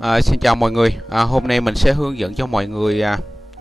À, xin chào mọi người. À, hôm nay mình sẽ hướng dẫn cho mọi người à,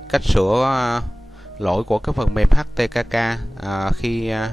cách sửa à, lỗi của cái phần mềm HTKK à, khi à,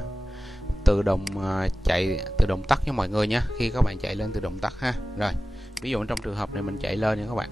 tự động à, chạy tự động tắt cho mọi người nhé khi các bạn chạy lên tự động tắt ha. Rồi ví dụ trong trường hợp này mình chạy lên nha các bạn.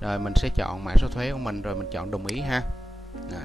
Rồi mình sẽ chọn mã số thuế của mình rồi mình chọn đồng ý ha. Rồi.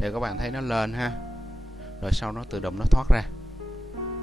để các bạn thấy nó lên ha. Rồi sau nó tự động nó thoát ra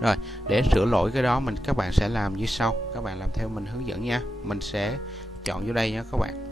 rồi để sửa lỗi cái đó mình các bạn sẽ làm như sau. Các bạn làm theo mình hướng dẫn nha. Mình sẽ chọn vô đây nha các bạn.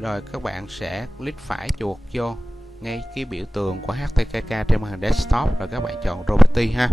Rồi các bạn sẽ click phải chuột vô ngay cái biểu tượng của HTKK trên màn hình desktop. Rồi các bạn chọn Roberti ha.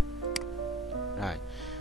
Rồi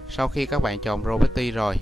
sau khi các bạn chọn Roberti rồi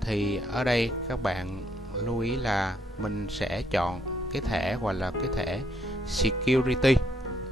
thì ở đây các bạn lưu ý là mình sẽ chọn cái thẻ hoặc là cái thẻ security.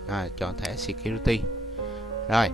À, chọn thẻ security. Rồi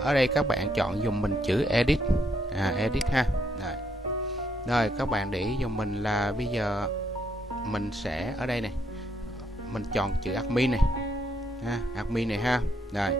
ở đây các bạn chọn dùng mình chữ edit. À, edit ha. Rồi. rồi các bạn để dùng mình là bây giờ mình sẽ ở đây này. Mình chọn chữ admin này. Ha, admin này ha. Rồi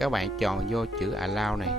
các bạn chọn vô chữ allow này.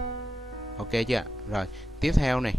Ok chưa? Rồi tiếp theo này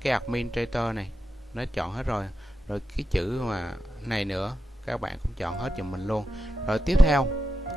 cái admin trader này nó chọn hết rồi. Rồi cái chữ mà này nữa các bạn cũng chọn hết dùm mình luôn. Rồi tiếp theo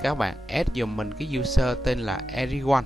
các bạn add dùm mình cái user tên là everyone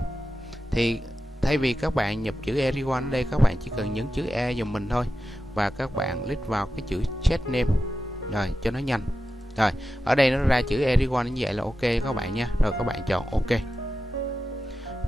thì thay vì các bạn nhập chữ everyone đây các bạn chỉ cần nhấn chữ e dùm mình thôi và các bạn click vào cái chữ set name rồi cho nó nhanh rồi ở đây nó ra chữ everyone như vậy là ok các bạn nha rồi các bạn chọn ok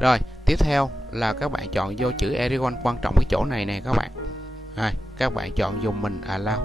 rồi tiếp theo là các bạn chọn vô chữ everyone quan trọng cái chỗ này nè các bạn rồi các bạn chọn dùng mình allow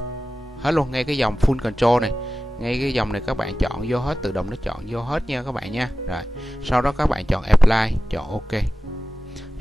hết luôn ngay cái dòng full control này ngay cái dòng này các bạn chọn vô hết tự động nó chọn vô hết nha các bạn nha rồi sau đó các bạn chọn apply chọn ok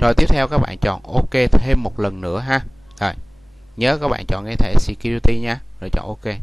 rồi tiếp theo các bạn chọn ok thêm một lần nữa ha. Rồi, nhớ các bạn chọn cái thẻ security nha, rồi chọn ok.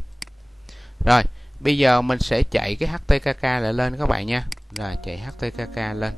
Rồi, bây giờ mình sẽ chạy cái HTKK lại lên các bạn nha. Rồi, chạy HTKK lên.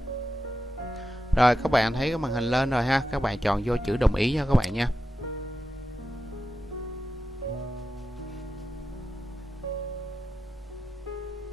Rồi, các bạn thấy cái màn hình lên rồi ha. Các bạn chọn vô chữ đồng ý nha các bạn nha.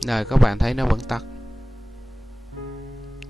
Rồi, các bạn thấy nó vẫn tắt.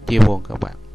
Chia buồn các bạn.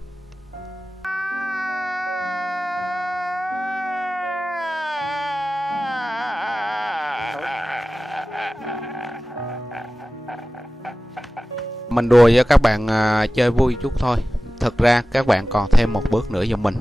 Mình đùa với các bạn à, chơi vui chút thôi. Thực ra các bạn còn thêm một bước nữa giùm mình.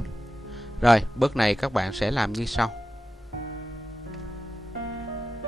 Rồi bước này các bạn sẽ làm như sau.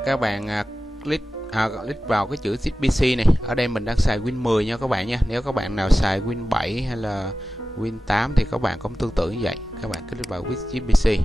Các bạn à, click à, click vào cái chữ ZPC này. Ở đây mình đang xài Win 10 nha các bạn nha. Nếu các bạn nào xài Win 7 hay là Win 8 thì các bạn cũng tương tự như vậy. Các bạn click vào ZPC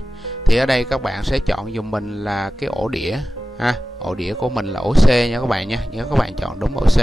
thì ở đây các bạn sẽ chọn dùng mình là cái ổ đĩa ha, ổ đĩa của mình là ổ C nha các bạn nha, nhớ các bạn chọn đúng ổ C.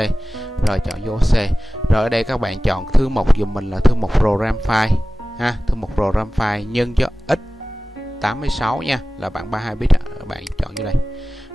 Rồi chọn vô C. Rồi ở đây các bạn chọn thư mục dùm mình là thư mục program file. Ha thư mục program file nhân cho x 86 nha, là bạn 32 bit các bạn chọn như đây.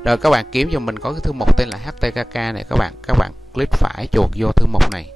Rồi các bạn kiếm cho mình có cái thư mục tên là HTKK này các bạn. Các bạn click phải chuột vô thư mục này.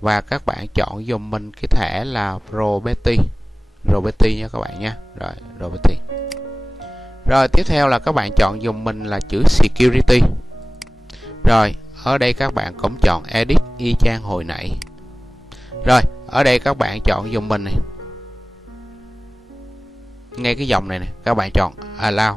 Và các bạn chọn dùm mình cái thẻ là Roberti Roberti nha các bạn nha. Rồi Roberti rồi, tiếp theo là các bạn chọn dùng mình là chữ security. Rồi, ở đây các bạn cũng chọn edit y chang hồi nãy. Rồi, ở đây các bạn chọn dùng mình này. Ngay cái dòng này này các bạn chọn allow.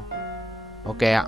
Ok ạ.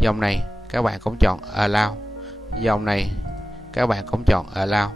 Dòng này, các bạn cũng chọn allow. Dòng này, các bạn cũng chọn allow.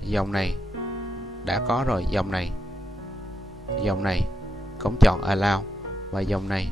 Dòng này, đã có rồi, dòng này. Dòng này, cũng chọn allow. Và dòng này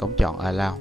cũng chọn allow.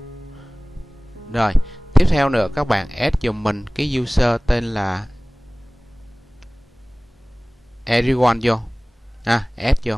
Rồi tiếp theo nữa các bạn add dùm mình cái user tên là everyone vô. À, add vô.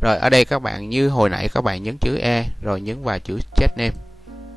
Rồi ở đây các bạn như hồi nãy các bạn nhấn chữ E rồi nhấn vào chữ check name.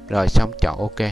Rồi xong chọn OK.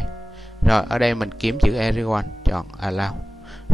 Rồi ở đây mình kiếm chữ everyone chọn allow.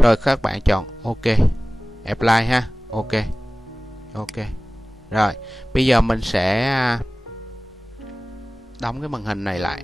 Rồi các bạn chọn OK. Apply ha. OK. OK. Rồi bây giờ mình sẽ à, đóng cái màn hình này lại.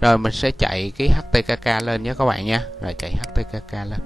Rồi mình sẽ chạy cái HTKK lên nhé các bạn nha. Rồi chạy HTKK lên.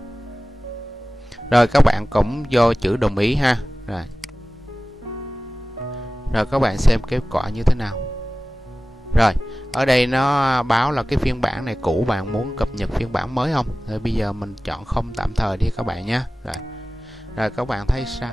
Rồi các bạn cũng vô chữ đồng ý ha. Rồi. Rồi các bạn xem kết quả như thế nào. Rồi, ở đây nó báo là cái phiên bản này cũ, bạn muốn cập nhật phiên bản mới không? Rồi bây giờ mình chọn không tạm thời đi các bạn nhé. Rồi. Rồi các bạn thấy sao?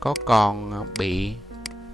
Có còn bị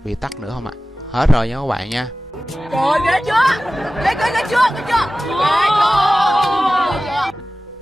bị tắt nữa không ạ hết rồi nha các bạn nha Trời ghê chưa? Ghê ghê ghê chưa? Ghê chưa? Ghê chưa?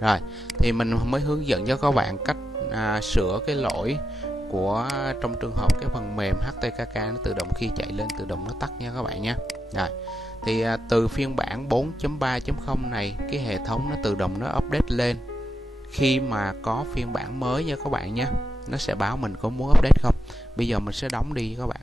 rồi thì mình mới hướng dẫn cho các bạn cách à, sửa cái lỗi của trong trường hợp cái phần mềm HTKK nó tự động khi chạy lên tự động nó tắt nha các bạn nha rồi thì à, từ phiên bản 4.3.0 này cái hệ thống nó tự động nó update lên khi mà có phiên bản mới nha các bạn nha nó sẽ báo mình có muốn update không bây giờ mình sẽ đóng đi các bạn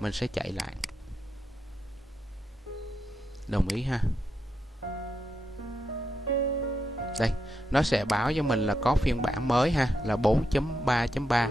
mình sẽ chạy lại. Đồng ý ha. Đây nó sẽ báo cho mình là có phiên bản mới ha là 4.3.3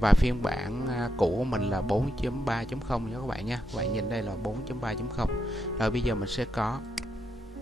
và phiên bản à, cũ của mình là 4.3.0 nha các bạn nha. Các bạn nhìn đây là 4.3.0 rồi bây giờ mình sẽ có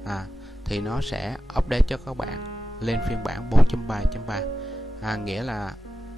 à thì nó sẽ update cho các bạn lên phiên bản 4.3.3 à, nghĩa là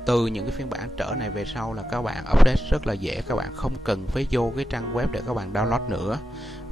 từ những cái phiên bản trở này về sau là các bạn update rất là dễ. Các bạn không cần phải vô cái trang web để các bạn download nữa.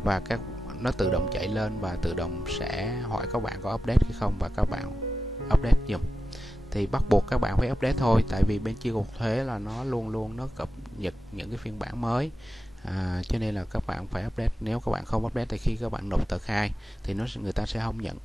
Và các nó tự động chạy lên và tự động sẽ hỏi các bạn có update hay không và các bạn update dùm thì bắt buộc các bạn phải update thôi tại vì bên chi cục thuế là nó luôn luôn nó cập nhật những cái phiên bản mới. À, cho nên là các bạn phải update. Nếu các bạn không update thì khi các bạn nộp tờ khai thì nó người ta sẽ không nhận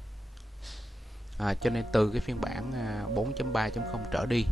à, cho nên từ cái phiên bản à, 4.3.0 trở đi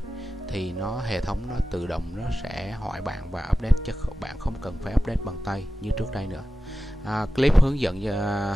thì nó hệ thống nó tự động nó sẽ hỏi bạn và update chứ bạn không cần phải update bằng tay như trước đây nữa. À, clip hướng dẫn cho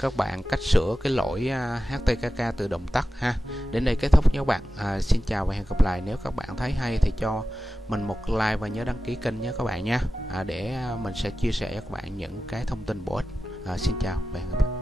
các bạn cách sửa cái lỗi à, HTKK tự động tắt ha. Đến đây kết thúc nhé các bạn. À, xin chào và hẹn gặp lại. Nếu các bạn thấy hay thì cho mình một like và nhớ đăng ký kênh nhé các bạn nha. À, để à, mình sẽ chia sẻ cho các bạn những cái thông tin bổ ích. À, xin chào và hẹn gặp lại.